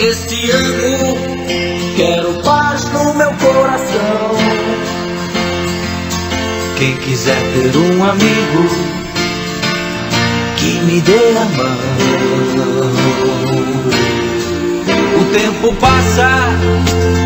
Este ano quero paz no meu coração. Quem quiser ter um amigo que me dê a mão. O tempo passa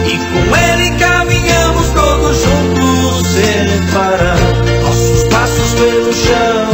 e com ele caminhamos todos juntos sem parar. Nossos passos pelo chão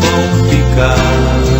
vão ficar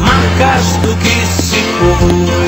marcas do que se foi,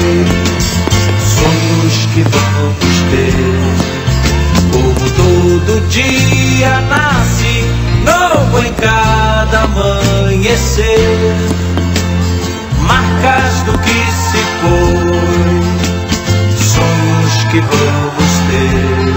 cada amanhecer, marcas do que se foi, sonhos que vamos ter.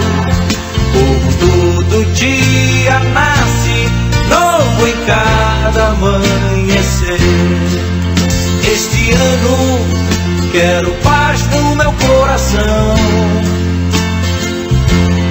Como todo dia nasce novo em cada amanhecer. Este ano quero paz no meu coração.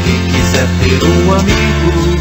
Quem quiser ter um amigo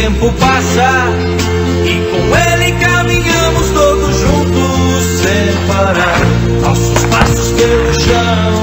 tempo passa e com ele caminhamos todos juntos sem parar. Nossos passos pelo chão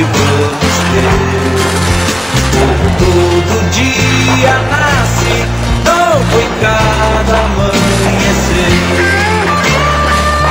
sempre vamos ter. Todo dia nasce, novo em cada amanhecer.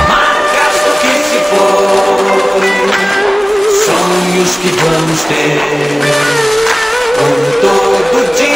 Marcas do que se foi, sonhos que vamos ter. Como todo dia.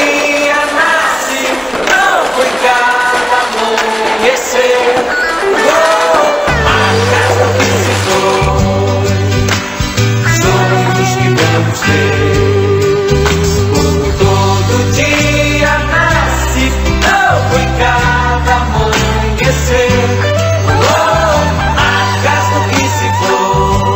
Stay.